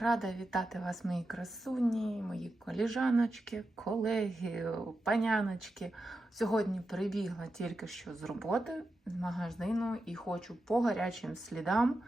Рада вітати вас, мої красуні, мої коліжаночки, колеги, паняночки. Сьогодні прибігла тільки що з роботи, з магазину і хочу по гарячим слідам,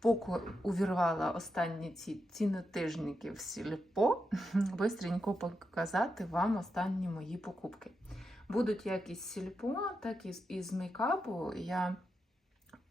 поки увірвала останні ці цінотижники в сільпо, бистренько показати вам останні мої покупки. Будуть як із сільпо, так і із мейкапу. Я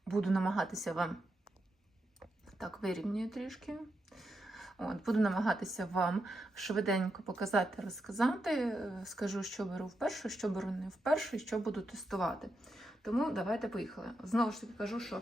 буду намагатися вам так вирівнюю трішки. От, буду намагатися вам швиденько показати, розказати. Е, Скажу, що беру вперше, що беру не вперше, що буду тестувати. Тому давайте поїхали. Знову ж таки кажу, що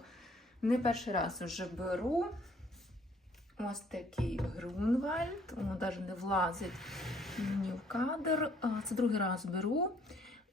не перший раз вже беру ось такий Грунвальд. Воно навіть не влазить мені в кадр. Це другий раз беру.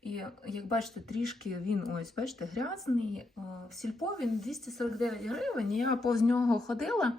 І як бачите, трішки він ось, бачите, грязний. Е, В сільпо він 249 гривень. Я повз нього ходила.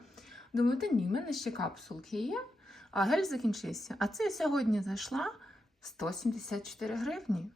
Думаю, та ні, в мене ще капсулки є, а гель закінчився. А це я сьогодні зайшла 174 гривні.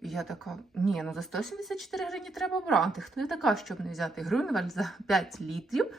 І я така, ні, ну за 174 гривні треба брати. Хто я така, щоб не взяти Грюнваль за 5 літрів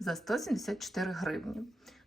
за 174 гривні.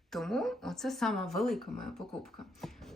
Тому оце сама велика моя покупка.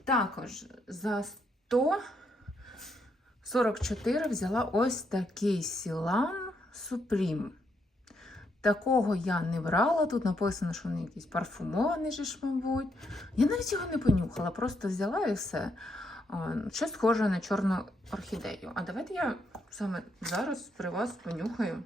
Також за 144 взяла ось такий Сілан Supreme. Такого я не брала. Тут написано, що він якийсь парфумований, ж, мабуть. Я навіть його не понюхала, просто взяла і все. Щось схоже на чорну орхідею. А давайте я саме зараз при вас понюхаю.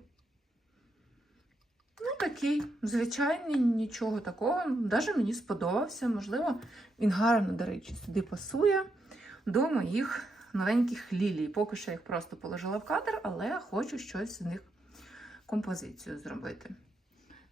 Ну, такий, звичайний, нічого такого. Навіть мені сподобався. Можливо, він гарно, до речі, сюди пасує до моїх новеньких лілій. Поки що їх просто положила в кадр, але хочу щось з них композицію зробити.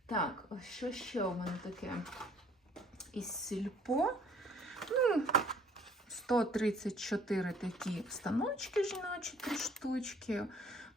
Так, що ще у мене таке? Із сільпо. Ну, 134 такі станочки жіночі, три штучки.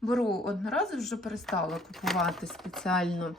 Беру одноразово, вже перестала купувати спеціально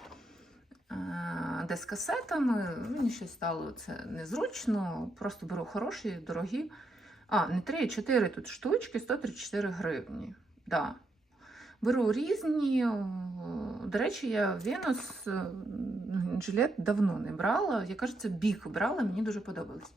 е, де. Мені щось стало це незручно. Просто беру хороші, дорогі. А, не 3, 4 тут штучки, 134 гривні. Да. Беру різні. До речі, я Венус е, жилет давно не брала. Я кажу, це біг брала, мені дуже подобалось.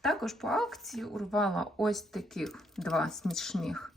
Також по акції урвала ось таких два смішних.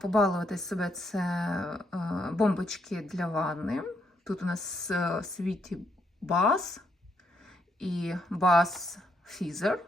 Побалувати себе це е, бомбочки для ванни. Тут у нас е, світі бас і бас фізер.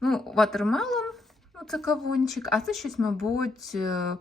Ну, ватермелон, ну це кавунчик, а це щось, мабуть, е,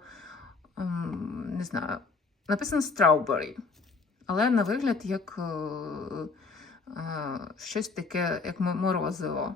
не знаю, написано strawberry. Але на вигляд як е, е, щось таке, як мо- морозиво.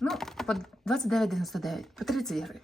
Ну, по 29,99, по 30 гривень.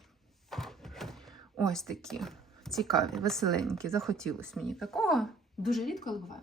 Ось такі цікаві, веселенькі. Захотілося мені такого. Дуже рідко, буває.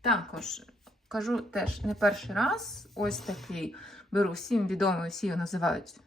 Також кажу теж не перший раз. Ось такий беру всім відомий, всі його називають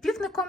півником.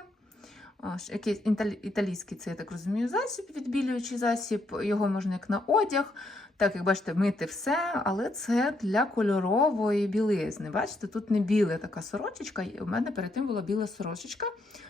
Якийсь італійський, це я так розумію, засіб, відбілюючий засіб. Його можна як на одяг, так як бачите, мити все, але це для кольорової білизни. Бачите, тут не біла така сорочечка. У мене перед тим була біла сорочечка,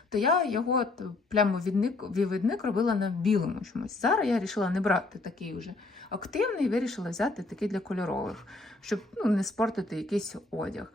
то я його плямовідник відник робила на білому чомусь. Зараз я вирішила не брати такий вже активний, вирішила взяти такий для кольорових, щоб ну, не спортити якийсь одяг.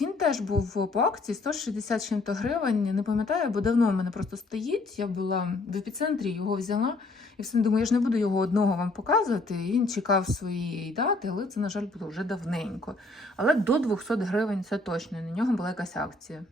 Він теж був по акції 160 чим-то гривень. Не пам'ятаю, бо давно в мене просто стоїть. Я була в епіцентрі, його взяла. І все думаю, я ж не буду його одного вам показувати. І Він чекав своєї дати, але це, на жаль, було вже давненько. Але до 200 гривень це точно. На нього була якась акція.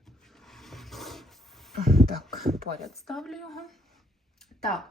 Так, поряд ставлю його. Так.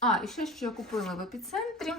А, і ще що я купила в епіцентрі.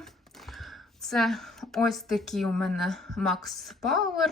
Це ось такий у мене Max Power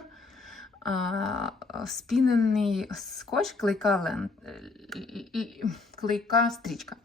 спінений скотч, клейка, лен... і- і- клейка стрічка.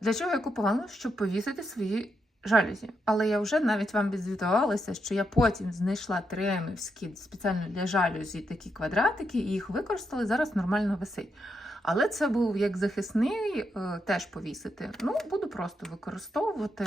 Для чого я купувала? Щоб повісити свої жалюзі. Але я вже навіть вам відзвітувалася, що я потім знайшла тремівські спеціально для жалюзі такі квадратики, і їх використали, зараз нормально висить. Але це був як захисний, е, теж повісити. Ну, буду просто використовувати.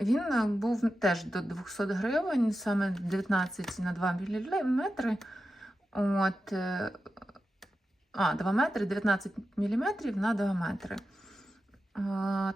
Він е, був теж до 200 гривень, саме 19 на 2 мм. От, е, а, 2 метри, 19 мм на 2 метри.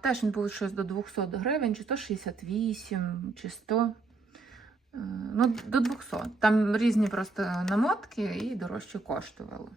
Теж він був щось до 200 гривень, чи 168, чи 100. Е, Ну, до 200. Там різні просто намотки і дорожче коштували.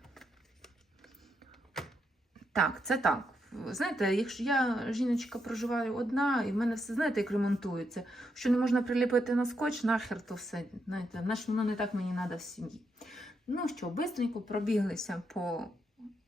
Так, це так. Знаєте, якщо я жіночка проживаю одна, і в мене все, знаєте, як ремонтується, що не можна приліпити на скотч, нахер то все. Знаєте, воно не так мені треба в сім'ї. Ну що, бистренько пробіглися по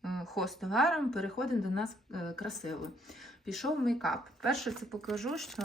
е, хостоварам, переходимо до нас е, красиво. Пішов мейкап. Перше це покажу, що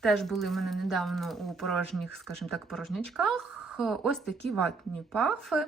теж були в мене недавно у порожніх, скажімо так, порожнячках. Ось такі ватні пафи.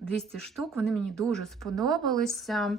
200 штук, вони мені дуже сподобалися.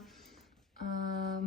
Е,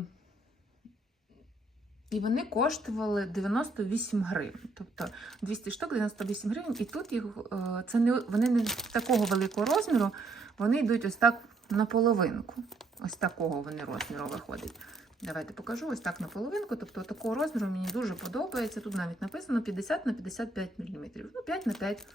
І вони коштували 98 гривень. Тобто 200 штук 98 гривень. І тут їх е, це не вони не такого великого розміру, вони йдуть ось так на половинку. Ось такого вони розміру виходять. Давайте покажу ось так на половинку. Тобто такого розміру мені дуже подобається. Тут навіть написано 50 на 55 мм. Ну, 5 на 5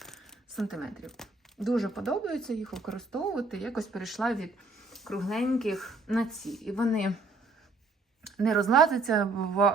см. Дуже подобається їх використовувати. Якось перейшла від кругленьких на ці. І вони не розлазяться,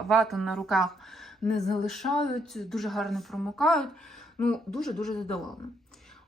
вату на руках не залишають, дуже гарно промокають. Ну, дуже-дуже задоволена.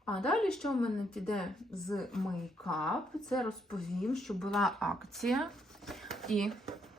А далі, що в мене піде з мейкап, це розповім, що була акція. І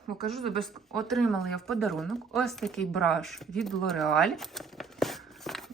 покажу отримала я в подарунок ось такий браш від L'Oreal.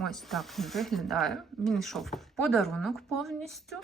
Ось так він виглядає. Він йшов в подарунок повністю.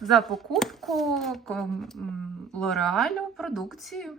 За покупку м, продукції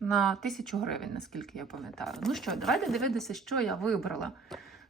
на 1000 гривень, наскільки я пам'ятаю. Ну що, давайте дивитися, що я вибрала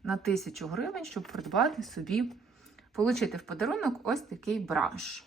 на 1000 гривень, щоб придбати собі, отримати в подарунок ось такий браш.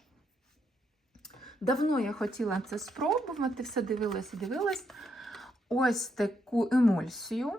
Давно я хотіла це спробувати, все дивилась і дивилась. Ось таку емульсію,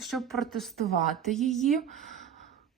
щоб протестувати її.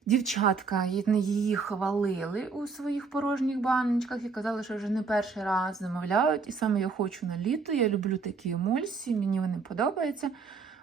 Дівчатка її хвалили у своїх порожніх баночках і казали, що вже не перший раз замовляють. І саме я хочу на літо. Я люблю такі емульсії, мені вони подобаються.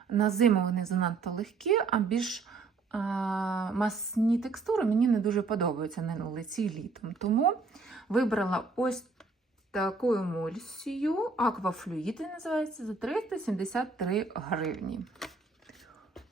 На зиму вони занадто легкі, а більш а, масні текстури мені не дуже подобаються на лиці літом. Тому вибрала ось таку емульсію. Аквафлюїди називається за 373 гривні.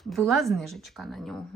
Була знижечка на нього.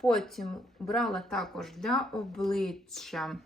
Потім брала також для обличчя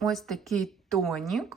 ось такий тонік.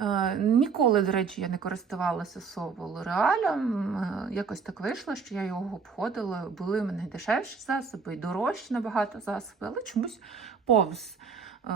Е, Ніколи, до речі, я не користувалася сово Лореалем. Е, Якось так вийшло, що я його обходила. Були в мене дешевші засоби і дорожчі набагато засоби, але чомусь повз е,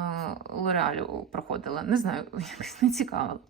Лореалю проходила. Не знаю, якось не цікаво.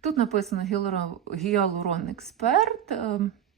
Тут написано «Гіалурон- експерт,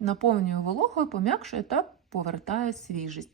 наповнює вологою, пом'якшує та повертає свіжість.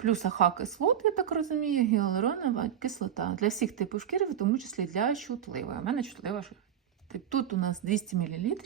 Плюс аха кислот, я так розумію, гіалуронова кислота для всіх типів шкіри, в тому числі для чутливої. У мене чутлива шкіра. Тут у нас 200 мл.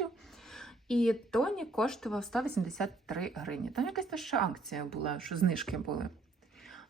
І тонік коштував 183 гривні. Там якась та ще акція була, що знижки були.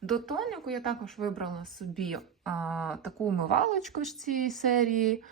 До тоніку я також вибрала собі а, таку умивалочку з цієї серії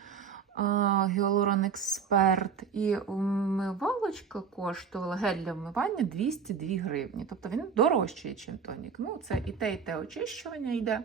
Гіалурон Експерт. І умивалочка коштувала гель для вмивання 202 гривні. Тобто він дорожчий, ніж тонік. Ну, це і те, і те очищування йде.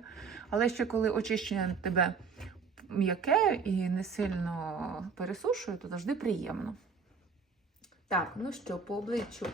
Але ще коли очищення тебе м'яке і не сильно пересушує, то завжди приємно. Так, ну що, по обличчю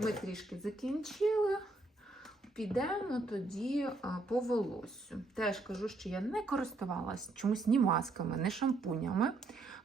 ми трішки закінчили. Підемо тоді по волосю. Теж кажу, що я не користувалась чомусь ні масками, ні шампунями,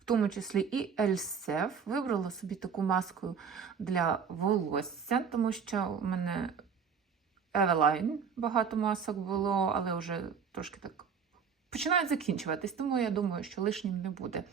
в тому числі і Ельсеф. Вибрала собі таку маску для волосся, тому що у мене Евелайн багато масок було, але вже трошки так починають закінчуватись, тому я думаю, що лишнім не буде.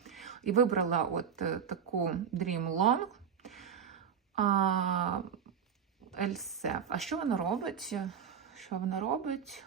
І вибрала от е, таку Dream Long. Ельсеф. А що вона робить? Що вона робить?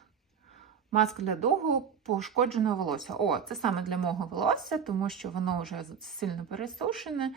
Маска для довго пошкодженого волосся. О, це саме для мого волосся, тому що воно вже сильно пересушене,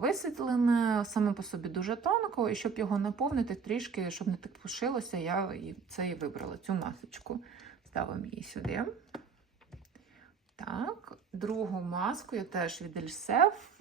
висвітлене, саме по собі дуже тонко. І щоб його наповнити трішки, щоб не так пошилося, я це і вибрала цю масочку. Ставимо її сюди. Так, другу маску я теж від Ельсеф,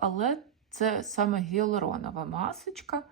але це саме гіалуронова масочка.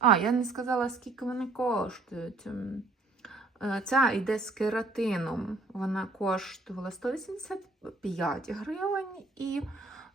А, я не сказала, скільки вони коштують. Е, Ця йде з кератином. Вона коштувала 185 гривень. І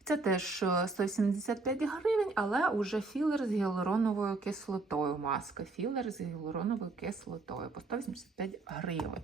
Це теж е, 175 гривень, але уже філер з гіалуроновою кислотою. Маска філер з гіалуроновою кислотою по 185 гривень.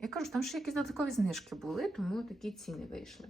Я кажу, там ще якісь додаткові знижки були, тому такі ціни вийшли.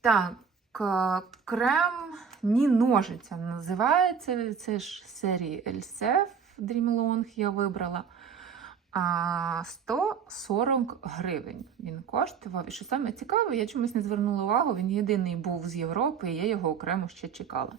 Так, е, крем Ні ножиця називається. Це ж серії LCF Dream Long я вибрала. А 140 гривень він коштував. І що саме цікаве, я чомусь не звернула увагу, він єдиний був з Європи, і я його окремо ще чекала.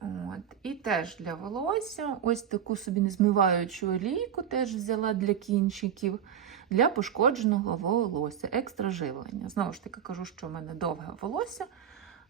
От. І теж для волосся ось таку собі незмиваючу олійку теж взяла для кінчиків, для пошкодженого волосся, екстра живлення. Знову ж таки, кажу, що в мене довге волосся.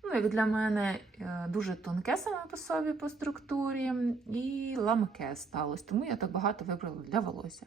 Ну, як для мене е, дуже тонке саме по собі по структурі, і ламке сталося, тому я так багато вибрала для волосся.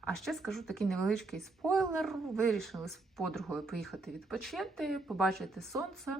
А ще скажу такий невеличкий спойлер. Вирішили з подругою поїхати відпочити, побачити сонце,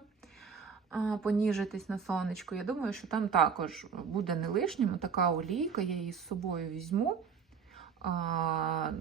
поніжитись на сонечку. Я думаю, що там також буде не лишнім така олійка, я її з собою візьму,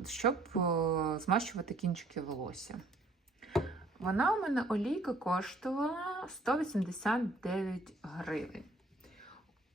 щоб е, змащувати кінчики волосся. Вона у мене олійка коштувала 189 гривень.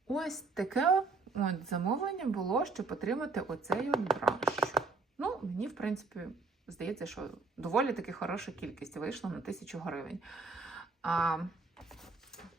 Ось таке от замовлення було, щоб отримати оцей браш. Ну, мені, в принципі, здається, що доволі таки хороша кількість вийшла на 1000 гривень. А,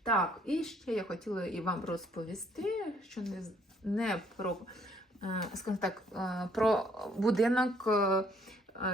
так, і ще я хотіла і вам розповісти, що не, не про, скажімо так, е, про будинок е, е,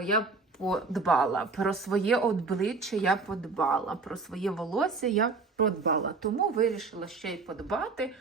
я подбала, про своє обличчя я подбала, про своє волосся я подбала. Тому вирішила ще й подбати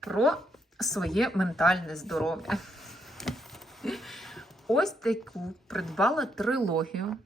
про своє ментальне здоров'я. Ось таку придбала трилогію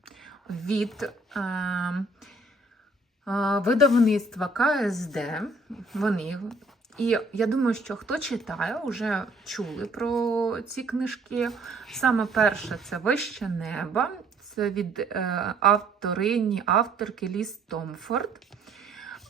від е, е, видавництва КСД. Вони. І я думаю, що хто читає, вже чули про ці книжки. Саме перше це Вище неба. Це від е, авторині, авторки Ліс Томфорд.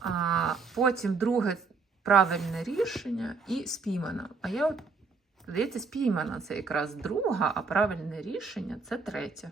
А, потім друге правильне рішення і спіймана. А я от Здається, спіймана це якраз друга, а правильне рішення це третє.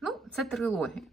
Ну, це трилогія.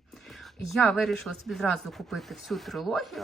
Я вирішила собі зразу купити всю трилогію.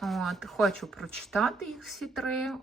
От, хочу прочитати їх всі три. е,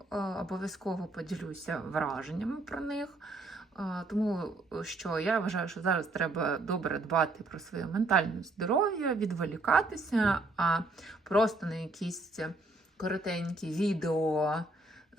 Обов'язково поділюся враженнями про них. Е, Тому що я вважаю, що зараз треба добре дбати про своє ментальне здоров'я, відволікатися, а просто на якісь коротенькі відео.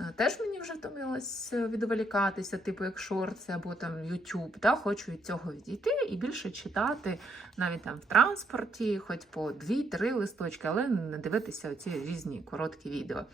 Е, Теж мені вже втомилось е, відволікатися, типу як шорти або там YouTube. Да? Хочу від цього відійти і більше читати навіть там в транспорті, хоч по 2-3 листочки, але не дивитися оці різні короткі відео.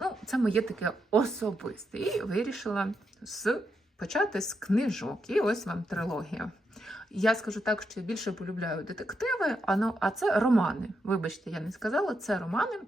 Ну, це моє таке особисте. І вирішила з, почати з книжок. І ось вам трилогія. Я скажу так, що я більше полюбляю детективи, а, ну, а це романи. Вибачте, я не сказала, це романи.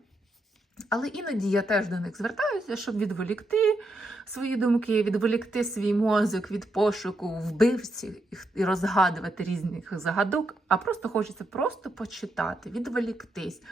Але іноді я теж до них звертаюся, щоб відволікти свої думки, відволікти свій мозок від пошуку вбивців і розгадувати різних загадок, а просто хочеться просто почитати, відволіктись,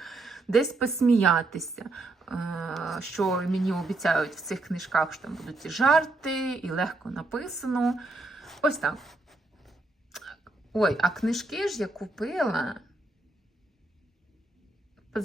десь посміятися. е, Що мені обіцяють в цих книжках, що там будуть і жарти, і легко написано. Ось так. Ой, а книжки ж я купила по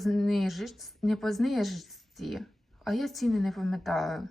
не по знижці, а я ціни не пам'ятаю.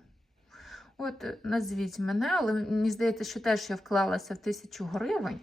От назвіть мене, але мені здається, що теж я вклалася в тисячу гривень.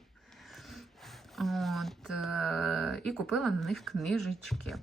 От, е, і купила на них книжечки.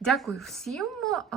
Дякую всім. Е,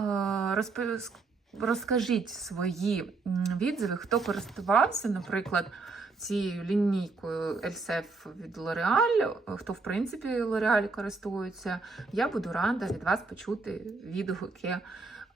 розпов- Розкажіть свої відзиви, хто користувався, наприклад, цією лінійкою Ельсеф від L'Oreal, хто в принципі L'Oreal користується. Я буду рада від вас почути відгуки.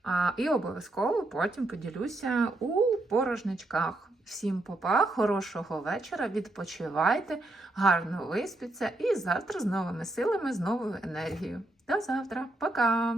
А, і обов'язково потім поділюся у порожничках. Всім попа, хорошого вечора, відпочивайте, гарно виспіться і завтра з новими силами, з новою енергією. До завтра, пока!